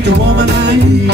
ain't the woman I need.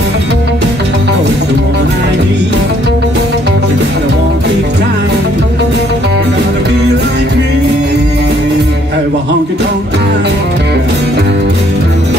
Oh, it's the woman I need. She's got a walk big time. She's gonna be like me. Have a honky tonk eye.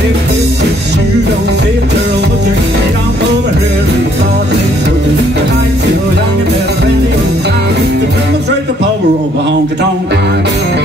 If, if, you don't see a girl looking, get on over here and start. The night's still young and better than the old time. To demonstrate the power of a honky tonk eye.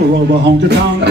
Of a honky tonk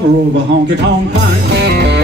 the a honky tonk pint.